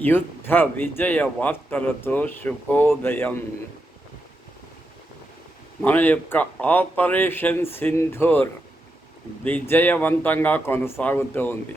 యుద్ధ విజయ వార్తలతో శుభోదయం. మన యొక్క ఆపరేషన్ సింధూర్ విజయవంతంగా కొనసాగుతూ ఉంది.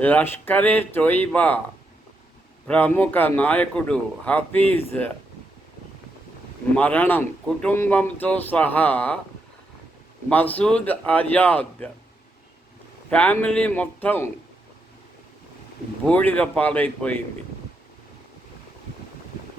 లష్కరే తోయిబా ప్రముఖ నాయకుడు హఫీజ్ మరణం కుటుంబంతో సహా మసూద్ ఆజాద్ ఫ్యామిలీ మొత్తం బూడిద పాలైపోయింది.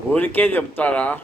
ఊరికే చెప్తారా?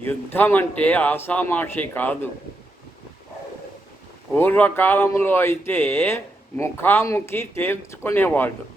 యుద్ధం అంటే ఆసామాషి కాదు. పూర్వకాలంలో అయితే ముఖాముఖి తేల్చుకునేవాళ్ళు.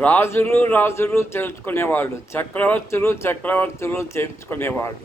రాజులు రాజులు తెలుసుకునేవాళ్ళు చక్రవర్తులు చక్రవర్తులు తెలుసుకునేవాళ్ళు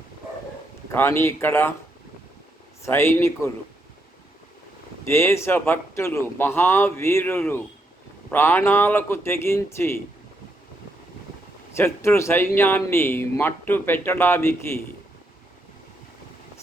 కానీ ఇక్కడ సైనికులు దేశభక్తులు మహావీరులు ప్రాణాలకు తెగించి శత్రు సైన్యాన్ని మట్టు పెట్టడానికి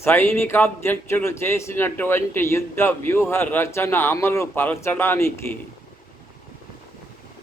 సైనికాధ్యక్షులు చేసినటువంటి యుద్ధ వ్యూహ రచన అమలు పరచడానికి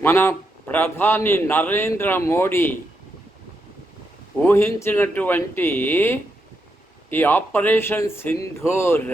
మన ప్రధాని నరేంద్ర మోడీ ఊహించినటువంటి ఈ ఆపరేషన్ సింధూర్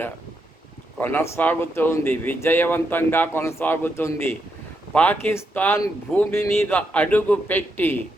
కొనసాగుతుంది విజయవంతంగా కొనసాగుతుంది. పాకిస్తాన్ భూమి మీద అడుగు పెట్టి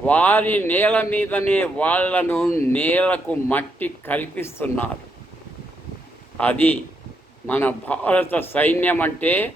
వారి నేల మీదనే వాళ్ళను నేలకు మట్టి కల్పిస్తున్నారు. అది మన భారత సైన్యం అంటే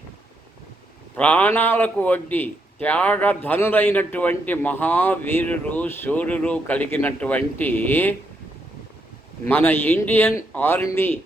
ప్రాణాలకు వడ్డీ త్యాగధనులైనటువంటి మహావీరులు శూరులు కలిగినటువంటి మన Indian army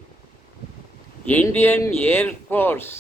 Indian air force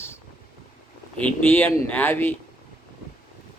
Indian navy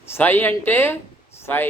సై అంటే సై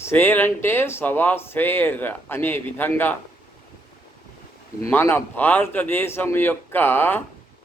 సేర్ అంటే సవా సేర్ అనే విధంగా. మన భారతదేశం యొక్క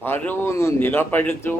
పరువును నిలబెడుతూ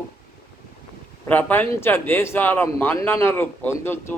ప్రపంచ దేశాల మన్ననలు పొందుతూ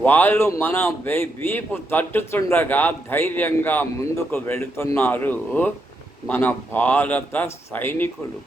వాళ్ళు మన వే- వీపు తట్టుతుండగా ధైర్యంగా ముందుకు వెళుతున్నారు మన భారత సైనికులు.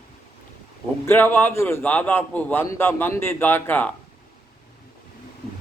ఉగ్రవాదులు దాదాపు వంద మంది దాకా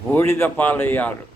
బూడిద పాలయ్యారు.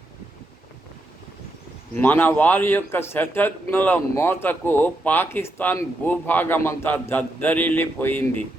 మన వారి యొక్క శతజ్ఞుల మోతకు పాకిస్తాన్ భూభాగమంతా దద్దరిల్లిపోయింది.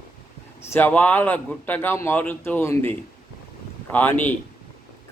శవాల గుట్టగా మారుతూ ఉంది. కానీ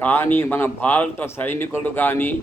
కానీ మన భారత సైనికులు కానీ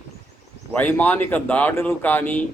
వైమానిక దాడులు కానీ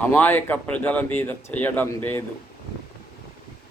అమాయక ప్రజల మీద చేయడం లేదు.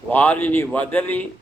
వారిని వదిలి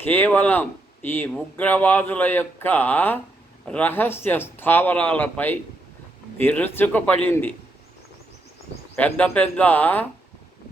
కేవలం ఈ ఉగ్రవాదుల యొక్క రహస్య స్థావరాలపై విరుచుకుపడింది. పెద్ద పెద్ద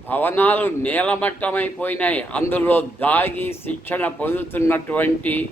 భవనాలు నేలమట్టమైపోయినాయి. అందులో దాగి శిక్షణ పొందుతున్నటువంటి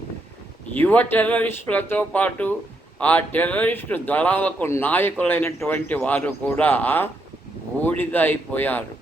యువ టెర్రరిస్టులతో పాటు ఆ టెర్రరిస్టు దళాలకు నాయకులైనటువంటి వారు కూడా బూడిద అయిపోయారు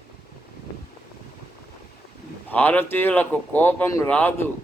భారతీయులకు కోపం రాదు.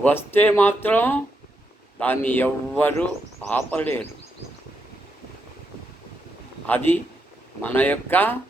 వస్తే మాత్రం దాన్ని ఎవ్వరూ ఆపలేరు. అది మన యొక్క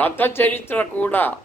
గత చరిత్ర కూడా.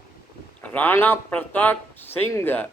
రాణా ప్రతాప్ సింగ్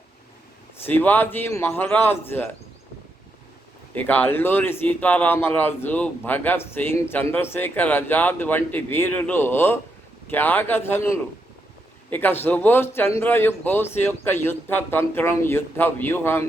శివాజీ మహారాజ్ ఇక అల్లూరి సీతారామరాజు భగత్ సింగ్ చంద్రశేఖర్ ఆజాద్ వంటి వీరులు త్యాగధనులు. ఇక సుభాష్ చంద్ర బోస్ యొక్క యుద్ధ తంత్రం యుద్ధ వ్యూహం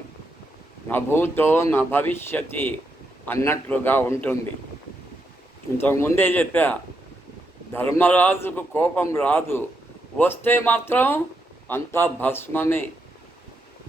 నభూతో న భవిష్యతి అన్నట్లుగా ఉంటుంది. ఇంతకుముందే చెప్పా ధర్మరాజుకు కోపం రాదు. వస్తే మాత్రం అంతా భస్మమే.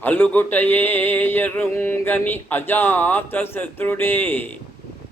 అలుగుటయే ఎరుంగని అజాత శత్రుడే.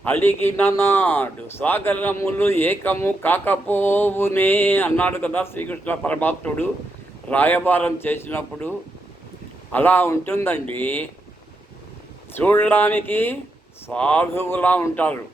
అలిగిన నాడు సాగరములు ఏకము కాకపోవునే అన్నాడు కదా శ్రీకృష్ణ పరమాత్ముడు. రాయబారం చేసినప్పుడు అలా ఉంటుందండి. చూడడానికి సాధువులా ఉంటారు.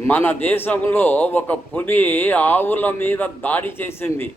మన దేశంలో ఒక పులి ఆవుల మీద దాడి చేసింది.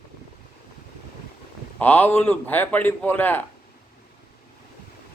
ఆవులు భయపడిపోలే.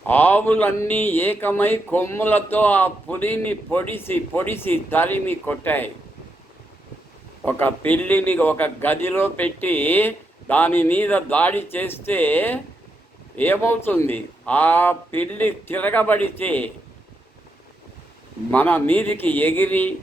ఆవులన్నీ ఏకమై కొమ్ములతో ఆ పులిని పొడిసి పొడిసి తరిమి కొట్టాయి. ఒక పిల్లిని ఒక గదిలో పెట్టి దాని మీద దాడి చేస్తే ఏమవుతుంది? ఆ పిల్లి తిరగబడితే మన మీదికి ఎగిరి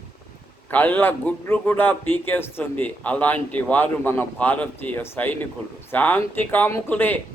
కళ్ళ గుడ్లు కూడా పీకేస్తుంది. అలాంటి వారు మన భారతీయ సైనికులు. శాంతి కాముకులే.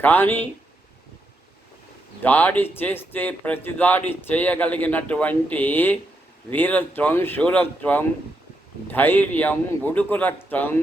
కానీ దాడి చేస్తే ప్రతిదాడి చేయగలిగినటువంటి వీరత్వం శూరత్వం ధైర్యం ఉడుకు రక్తం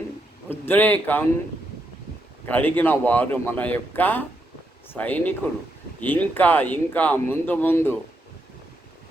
ఉద్రేకం కలిగిన వారు మన యొక్క సైనికులు. ఇంకా ఇంకా ముందు ముందు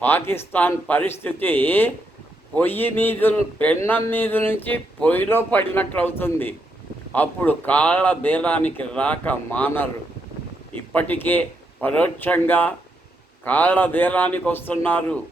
పాకిస్తాన్ పరిస్థితి పొయ్యి మీద పెన్నం మీద నుంచి పొయ్యిలో పడినట్లు అవుతుంది. అప్పుడు కాళ్ళ బేలానికి రాక మానరు. ఇప్పటికే పరోక్షంగా కాళ్ళ బేలానికి వస్తున్నారు.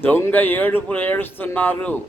దొంగ ఏడుపులు ఏడుస్తున్నారు.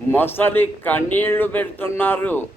మొసలి కన్నీళ్ళు పెడుతున్నారు.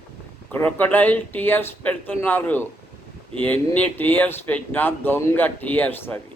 క్రొకడైల్ టీయర్స్ పెడుతున్నారు. ఎన్ని టీయర్స్ పెట్టినా దొంగ టీయర్స్ అవి.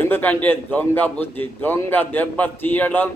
ఎందుకంటే దొంగ బుద్ధి దొంగ దెబ్బ తీయడం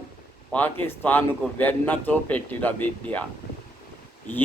పాకిస్తాన్కు వెన్నతో పెట్టిన విద్య.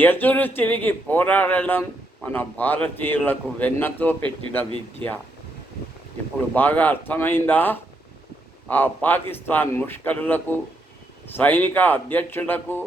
ఎదురు తిరిగి పోరాడడం మన భారతీయులకు వెన్నతో పెట్టిన విద్య. ఇప్పుడు బాగా అర్థమైందా? ఆ పాకిస్తాన్ ముష్కరులకు సైనిక అధ్యక్షులకు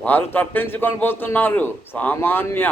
వారు తప్పించుకొని పోతున్నారు. సామాన్య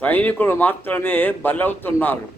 సైనికులు మాత్రమే బలవుతున్నారు.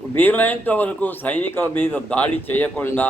వీలైనంత వరకు సైనికుల మీద దాడి చేయకుండా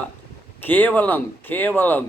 కేవలం కేవలం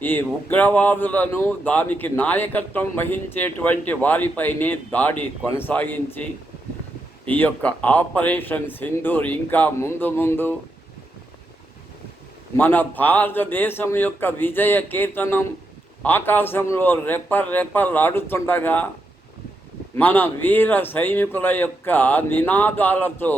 ఈ ఉగ్రవాదులను దానికి నాయకత్వం వహించేటువంటి వారిపైనే దాడి కొనసాగించి ఈ యొక్క ఆపరేషన్ సింధూర్ ఇంకా ముందు ముందు మన భారతదేశం యొక్క విజయ కేతనం ఆకాశంలో రెప్పర్ రెప్పలాడుతుండగా మన వీర సైనికుల యొక్క నినాదాలతో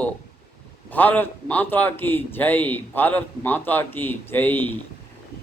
భారత్ మాతాకి జై భారత్ మాతాకి జై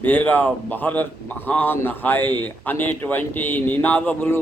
మేరా భారత్ మహాన్ హై అనేటువంటి నినాదములు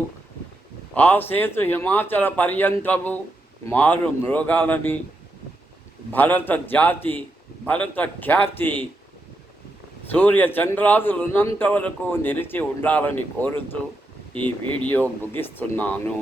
ఆ సేతు హిమాచల పర్యంతము మారు మృగాలని భరత జాతి భరత ఖ్యాతి సూర్య చంద్రాదులున్నంత వరకు నిలిచి ఉండాలని కోరుతూ ఈ వీడియో ముగిస్తున్నాను।